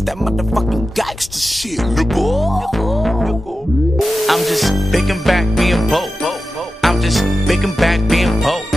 that motherfucking gangster shit, nigga. I'm just picking back being broke. I'm just picking back being broke.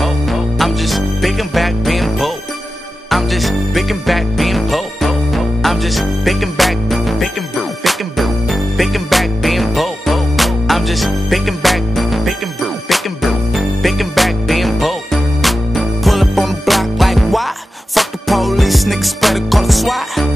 I'm just picking back being broke. I'm just picking back being broke. I'm just picking back, picking brew, picking brew, picking back being broke. I'm just picking back, picking brew, picking brew, picking back being broke. Pull up on the block like why? Fuck the police, niggas better call the SWAT.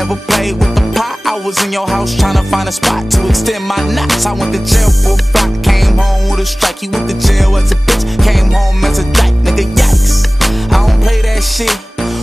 Never played with the pot. I was in your house trying to find a spot to extend my knots. I went to jail for a block, came home with a strike. He went to jail as a bitch, came home as a dyke, nigga. Yikes! I don't play that shit.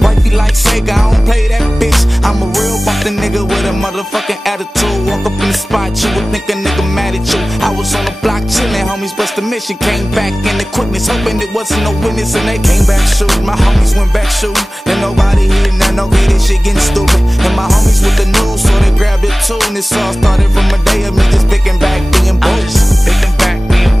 Wifey like Sega, I don't play that bitch. I'm a real fucking nigga with a motherfucking attitude. Walk up in the spot, you would think a nigga mad at you. I was on the block chillin', homies bust the mission. Came back in the quickness, hoping it wasn't no witness. And they came back shooting. My homies went back shooting. Then nobody here, now okay, this shit getting stupid. And my homies with the news, so they grabbed it too. And this all started from a day of me just picking back, being I'm just picking back being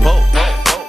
broke.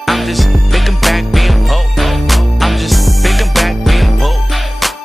I'm just picking back being broke. I'm just picking back being broke.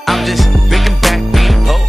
I'm just picking back being broke.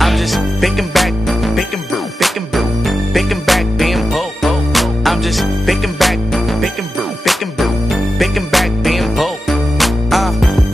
I'm just picking back, picking brew, picking brew, picking back being broke. I'm just picking back, picking brew, picking brew, picking back being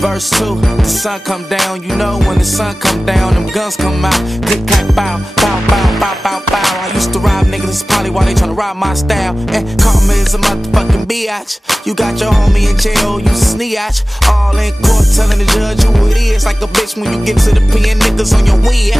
verse 2, the sun come down, you know when the sun come down, them guns come out. Click, clack, bow, bow, bow, bow, bow, bow. I used to rob niggas, it's probably why they tryna rob my style. And karma is a motherfucking biatch. You got your homie in jail, you sneatch. All in court telling the judge who it is. Like a bitch when you get to the P niggas on your wig.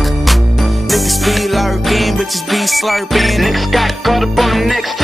Niggas be lurking, bitches be slurping. Niggas got caught up on them next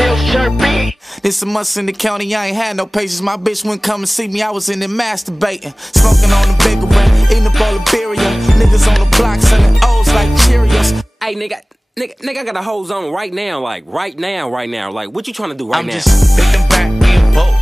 This a month in the county, I ain't had no patience. My bitch wouldn't come and see me, I was in there masturbating. Smoking on the bigger one, eating up all the beria. Niggas on the block selling O's like Cheerios. Hey, nigga, nigga, nigga, I got a hose on right now, like right now, right now. Like, what you trying to do right I'm now? just picking back being broke.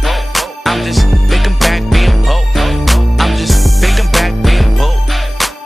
I'm just picking back being broke. I'm just picking back being broke.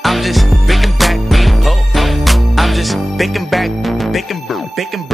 I'm just picking back being broke. I'm just picking back, picking brew, picking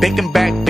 picking back. I'm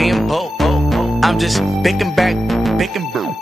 just picking back, picking brew,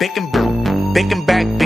picking back